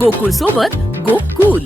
गोकुळ सोबत गोकुल.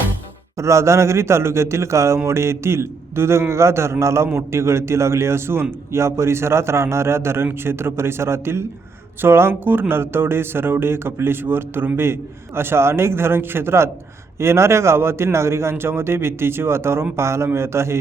राधानगरी तालुक्यातील काळमोड येथील दुधगंगा धरणाला मोठी गळती लागली असून या परिसरात राहणाऱ्या धरण क्षेत्र परिसरातील सोळांकूर नरतवडे सरवडे कपिलेश्वर तुरुंबे अशा अनेक धरण क्षेत्रात येणाऱ्या गावातील नागरिकांच्यामध्ये भीतीचे वातावरण पाहायला मिळत आहे.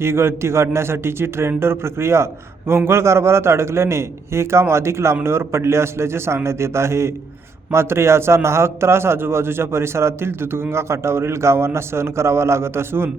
ही गळती काढण्यासाठीची ट्रेंडर प्रक्रिया भोंगळ कारभारात अडकल्याने हे काम अधिक लांबणीवर पडले असल्याचे सांगण्यात येत आहे. मात्र याचा नाहक त्रास आजूबाजूच्या परिसरातील दूधगंगा काठावरील गावांना सहन करावा लागत असून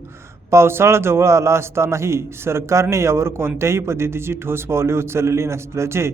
पावसाळा जवळ आला असतानाही सरकारने यावर कोणत्याही पद्धतीची ठोस पावले उचललेली नसल्याचे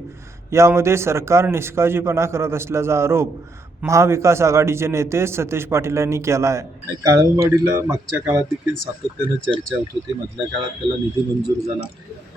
यामध्ये सरकार निष्काळजीपणा करत असल्याचा आरोप महाविकास आघाडीचे नेते सतेज पाटील यांनी केला आहे आणि मागच्या काळात देखील सातत्यानं चर्चा होत होती. मधल्या काळात त्याला निधी मंजूर झाला.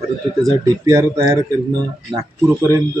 परंतु त्याचा डी पी आर तयार करणं नागपूरपर्यंत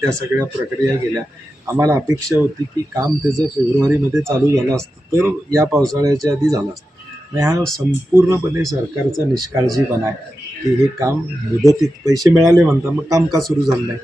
त्या सगळ्या प्रक्रिया गेल्या. आम्हाला अपेक्षा होती की काम त्याचं फेब्रुवारीमध्ये चालू झालं असतं तर या पावसाळ्याच्या आधी झालं असतं. मग हा संपूर्णपणे सरकारचा निष्काळजीपणा आहे की हे काम मुदतीत पैसे मिळाले म्हणता मग काम का सुरू झालं नाही?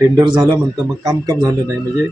टेंडर झालं म्हणता मग काम काम झालं नाही? म्हणजे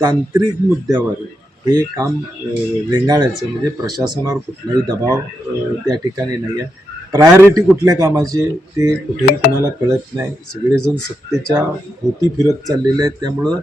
तांत्रिक मुद्द्यावर हे काम रेंगाळायचं. म्हणजे प्रशासनावर कुठलाही दबाव त्या ठिकाणी नाही आहे प्रायोरिटी कुठल्या कामाचे ते कुठेही कुणाला कळत नाही. सगळेजण सत्तेच्या होती फिरत चाललेले आहेत. त्यामुळं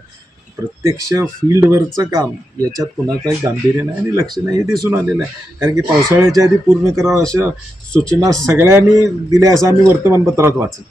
प्रत्यक्ष फील्डवरचं काम याच्यात कुणाचाही गांभीर्य नाही आणि लक्ष नाही हे दिसून आलेलं आहे. कारण की पावसाळ्याच्या आधी पूर्ण करावं अशा सूचना सगळ्यांनी दिल्या असं आम्ही वर्तमानपत्रात वाचलं.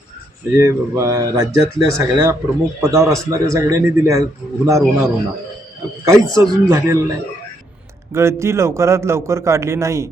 म्हणजे राज्यातल्या सगळ्या प्रमुख पदावर असणाऱ्या सगळ्यांनी दिल्या आहेत. होणार होणार होणार. काहीच अजून झालेलं नाही. गळती लवकरात लवकर काढली नाही.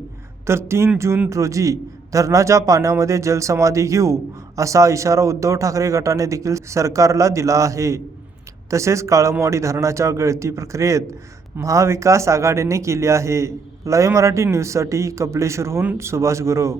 तर तीन जून रोजी धरणाच्या पाण्यामध्ये जलसमाधी घेऊ असा इशारा उद्धव ठाकरे गटाने देखील सरकारला दिला आहे. तसेच काळमवाडी धरणाच्या गळती प्रक्रियेत महाविकास आघाडीने केली आहे. लाईव्ह मराठी न्यूजसाठी कपलेश्वरहून सुभाष गुरव.